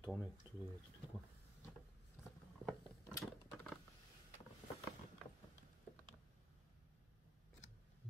tourner tous les, tous.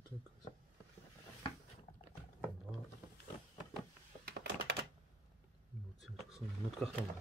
Tac, comme ça. Voilà. Bon, tiens, tout ça, un autre carton. Là.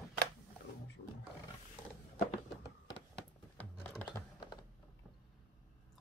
Pas grand chose. On va Comme ça.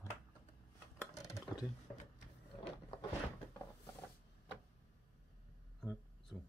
Ouais. De l'autre côté. Ouais, c'est bon.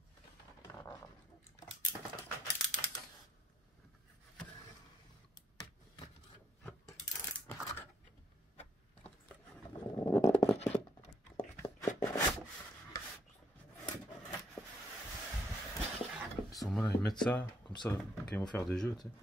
Ils mettent ça, comme ça, quand ils vont faire des jeux, tu sais.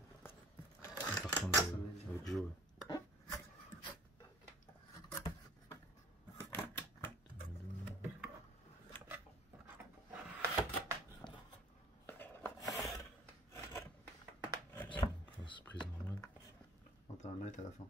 Avec mettre à la fin.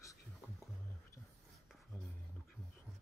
Qu'est-ce qu'il y a comme connerie, putain Pour faire des documents de soins.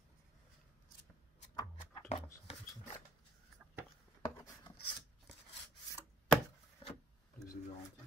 Oh putain, c'est comme ça. Les œufs garantis.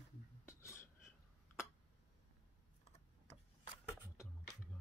Attends, mon truc, là.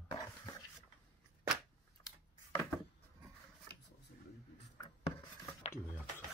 Qui veut dire tout ça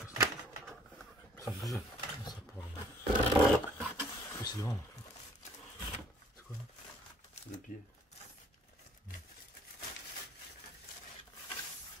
comme ça Ça pour. Plus c'est devant. C'est quoi Le pied.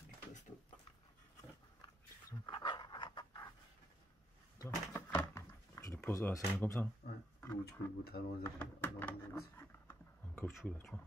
Du plastoc. Attends. Je le pose, ah, ça vient comme ça, hein Ouais. Ou tu peux le botter avant les appuis. En caoutchouc là, tu vois.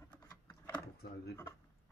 Pour que ça agrippe.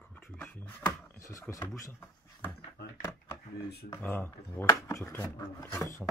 Caoutchouc ici. Et ça c'est quoi, ça bouge ça? Ouais. Mais je... Ah, en gros, tu le tournes. Voilà. 360.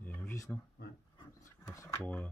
Il y a un vis, non Ouais. C'est pour. Euh,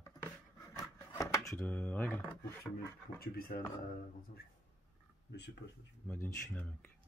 tu de règles Faut que tu, faut que tu puisses ça, je je ça. Je... Made in China, mec.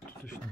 Tout est China.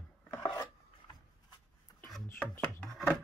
Tout vient de Chine, tout ça.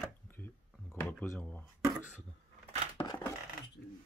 Ok, donc on va poser, on va voir. ce que ça donne. Je dit.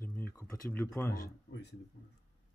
HDMI compatible de points. Oui, c'est deux points.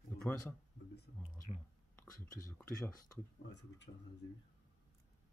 De points ça De Heureusement. Donc c'est coûte cher ce truc. Ouais, ça coûte cher, ça.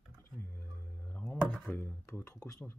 Putain, euh, alors normalement, il est pas, pas trop costaud ça.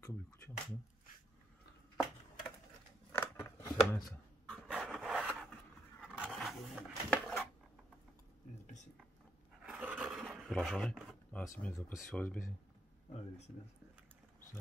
Putain, comme cher, tu vois. C'est vrai ça. USB-C. Tu peux la recharger? Ah, c'est bien, ils ont passé sur USB-C. Ah oui, c'est bien. Ça,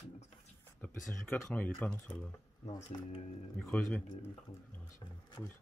c'est c'est la PlayStation 4, non, il est pas, non, sur le. Non, c'est. euh, Micro USB. Micro. Ah, c'est pourri ça.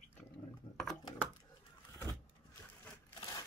Putain, ouais, c'est incroyable.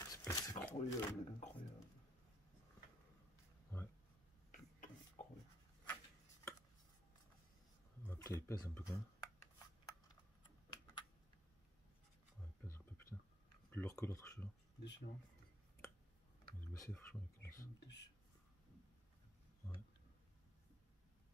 C'est pas c'est Incroyable, incroyable. Ouais. Putain, incroyable. Ouais, putain, il pèse un peu quand même. Ouais, il pèse un peu, putain. Plus lourd que l'autre, je suis là. Déchirant. USB-C, franchement, il classe. Déchirant.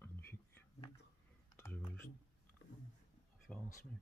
Magnifique. Attends, je vais juste. Référence, mec.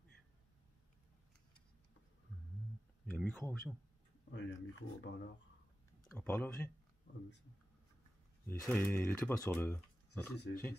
Mhm. Il y a un micro aussi. Ouais, il y a un micro haut-parleur. On parle là aussi Ah, mais c'est. Et ça, il il était pas sur le. Si, Notre- si, c'est.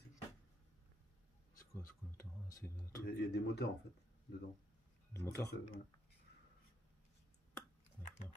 si quoi, le moteur Ah, c'est le Il y, truc. a, il y a des moteurs en fait dedans. Le moteur C'est- ouais. D'accord.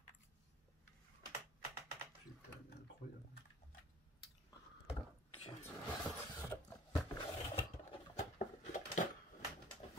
Putain, il est incroyable. C'est vrai, ça.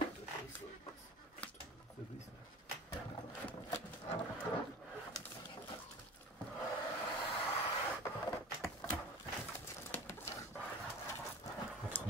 Être droit, mec. Sinon, tu peux. Ça va. Voilà. Putain, L'ampoule,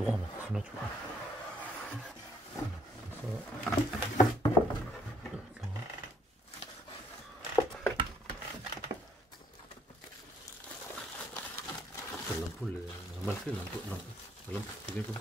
elle a mal fait, l'ampoule. l'ampoule. La lampe, c'est bien comme ça.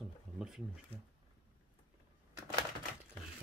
On a mal filmé, je te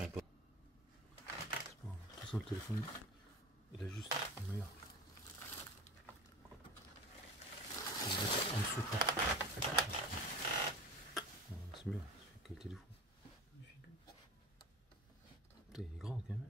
pas. De toute le téléphone, il a juste le meilleur. En dessous, ah, C'est mieux, c'est qualité de. Il est grand quand même.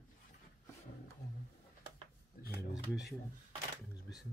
Il y aussi, hein. l'USB-C.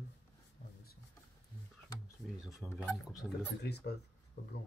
Ils ont fait un vernis comme ça. C'est gris, c'est pas, blanc.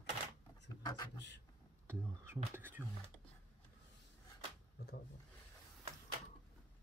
C'est gris, c'est Franchement, la texture. Hein.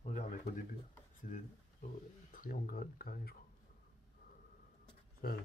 Regarde, mec, au début, c'est des triangles carrés, je crois. Ça, là,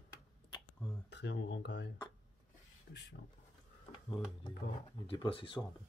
Ouais, triangle grand carré. C'est chiant. ouais, il, est- il dépasse, il sort un peu.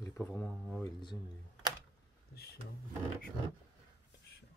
Il est pas vraiment. Ah ouais, le design, il est. C'est chiant. Franchement. C'est chiant.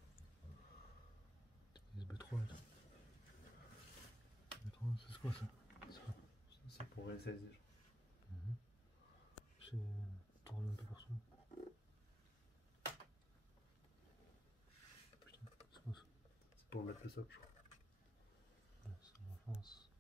USB3 là. USB3, c'est quoi ça? C'est quoi C'est pour réaliser. C'est. tourne un peu partout. Putain, c'est quoi ça C'est pour mettre le socle, je crois. C'est en France.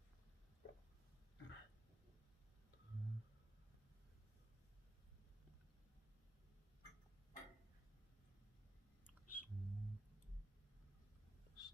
je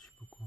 sais pas quoi.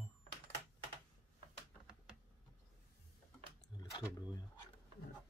Le lecteur Blu-ray. hein.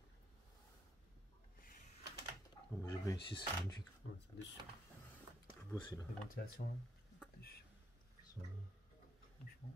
Mais J'ai bien ici, c'est magnifique. Ouais, c'est beau, c'est là. Les ventilations, c'est chiant. Franchement.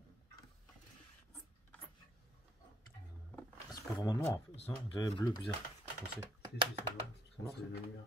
C'est pas vraiment noir non, bleu bizarre. Je pensais. Si, si, c'est noir. Je C'est noir, pense que c'est ça la lumière.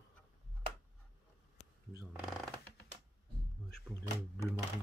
Bizarre. Ouais, je on dirait bleu marron.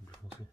Bleu foncé.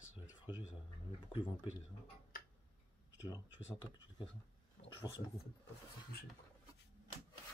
Ça va être fragile ça. Il y en a beaucoup ils vont le péter ça. Je te jure, tu fais ça tac, tu le casses. hein. Je force Ça- beaucoup.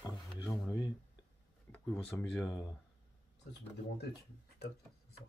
Ah, les gens, à mon avis, beaucoup ils vont s'amuser à. Ça, tu peux démonter, tu, tu tapes, ça sort.